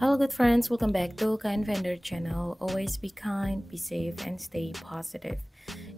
Hello good friends, welcome back to Kind Finder channel. Always be kind, be safe and stay positive.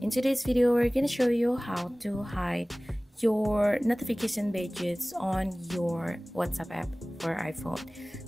In today's video, we're going to show you how to hide your notification badges on your WhatsApp app for iPhone.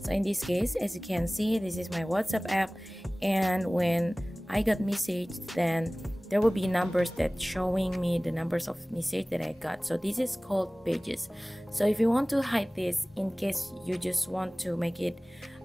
So in this case, as you can see, this is my WhatsApp app and when I got message then there will be numbers that showing me the numbers of message that I got so this is called badges so if you want to hide this in case you just want to make it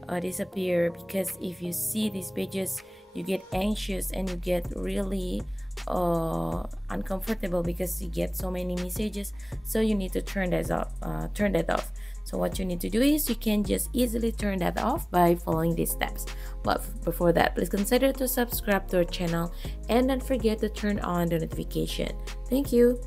uh, disappear because if you see these badges you get anxious and you get really uh, uncomfortable because you get so many messages. So you need to turn that off uh, turn that off. So what you need to do is you can just easily turn that off by following these steps. But before that please consider to subscribe to our channel and don't forget to turn on the notification. Thank you.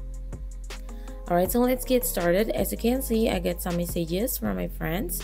Alright so let's get started. As you can see I get some messages from my friends.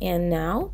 And now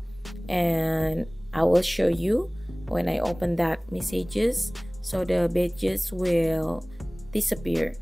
and I will show you when I open that messages. So the badges will disappear.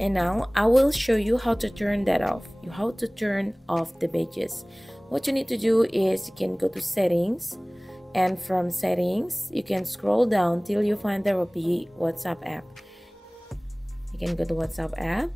And now I will show you how to turn that off. You how to turn off the badges what you need to do is you can go to settings. And from settings you can scroll down till you find there will be WhatsApp app. You can go to WhatsApp app.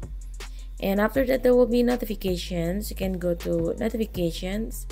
And after that there will be notifications. You can go to notifications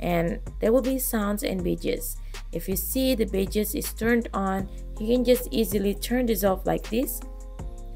and there will be sounds and badges if you see the badges is turned on you can just easily turn this off like this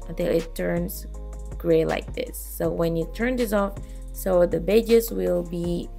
until it turns gray like this. So when you turn this off so the badges will be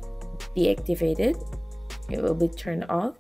deactivated. It will be turned off.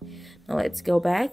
Now let's go back.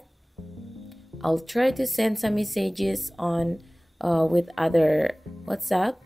I'll try to send some messages on uh, with other WhatsApp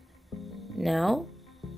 now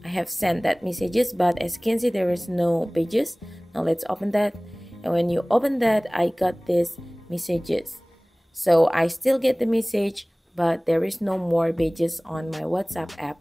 I have sent that messages but as you can see there is no badges now let's open that and when you open that I got these messages so I still get the message but there is no more badges on my WhatsApp app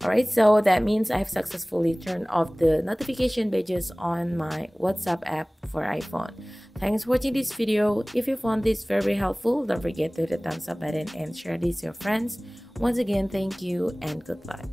Alright, so that means I've successfully turned off the notification badges on my WhatsApp app for iPhone. Thanks for watching this video. If you found this very helpful, don't forget to hit the thumbs up button and share this with your friends. Once again, thank you and good luck.